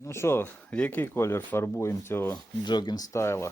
Ну що, який колір фарбуємо цього джогінг стайла?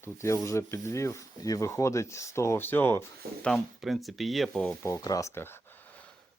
Тут я вже підвів і виходить з того всього. Там, в принципі, є по, по окрасках,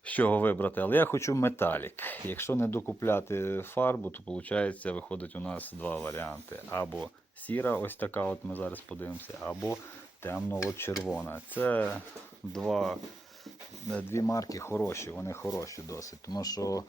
з чого вибрати, але я хочу металік. Якщо не докупляти фарбу, то виходить, виходить у нас два варіанти. Або сіра, ось така, от ми зараз подивимося, або темно-червона. Це два, дві марки хороші, вони хороші досить. Тому що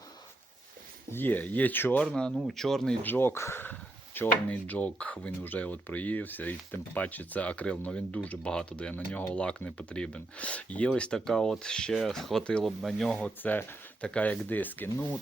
Є, є чорна, ну чорний джок. Чорний джок, він вже от проївся, і тим паче це акрил, але він дуже багато дає, на нього лак не потрібен. Є ось така, от ще хватило б на нього, це така як диски. Ну,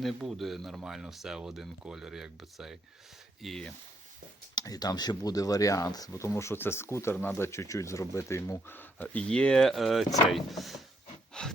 не буде нормально все в один колір, якби цей. І, і там ще буде варіант, бо тому що це скутер, треба чуть-чуть зробити йому. Є е, цей.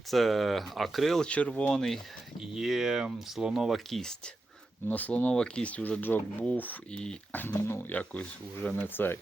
Це акрил червоний, є слонова кість. На слонова кість вже джок був і ну, якось вже не цей.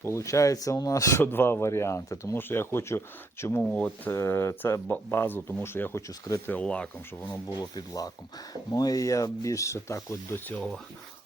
Получається у нас що два варіанти. Тому що я хочу, чому от е, це базу, тому що я хочу скрити лаком, щоб воно було під лаком. Ну я більше так от до цього,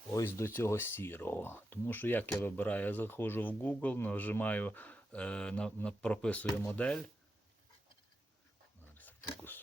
ось до цього сірого. Тому що як я вибираю, я заходжу в Google, нажимаю, е, на, на, прописую модель.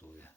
Зараз.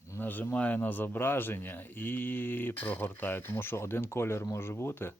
Нажимаю на зображення і прогортаю, тому що один колір може бути,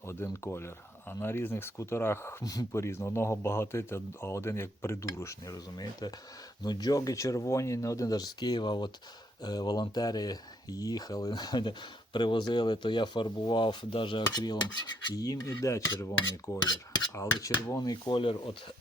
один колір, а на різних скутерах по-різному. Одного багатить, а один як придурочний, розумієте? Ну, джоги червоні, не один, навіть з Києва, от е, волонтери їхали, привозили, то я фарбував навіть акрилом. Їм іде червоний колір. Але червоний колір, от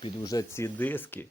під уже ці диски,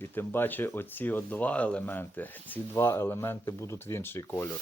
і тим паче оці от два елементи, ці два елементи будуть в інший кольор.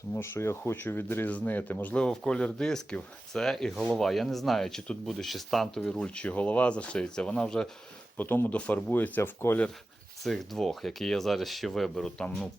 Тому що я хочу відрізнити. Можливо, в колір дисків це і голова. Я не знаю, чи тут буде ще стантовий руль, чи голова зашиється. Вона вже потім дофарбується в колір цих двох, які я зараз ще виберу. Там, ну,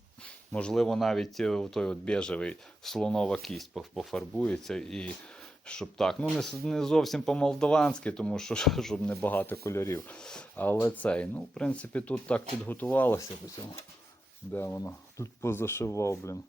можливо, навіть е, той от біжевий слонова кість пофарбується і. Щоб так, ну не, не зовсім по-молдаванськи, тому що щоб не багато кольорів. Але цей, ну, в принципі, тут так підготувалося до цього. Де воно? Тут позашивав, блін.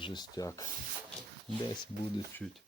Жестяк. Десь буде чуть.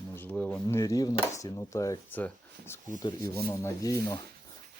Можливо, нерівності, ну так як це скутер і воно надійно.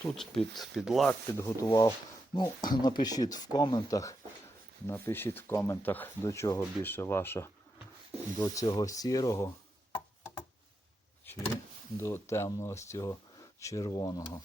Тут під, під лак підготував. Ну, напишіть в коментах. Напишіть в коментах, до чого більше ваша до цього сірого чи до темного з цього червоного.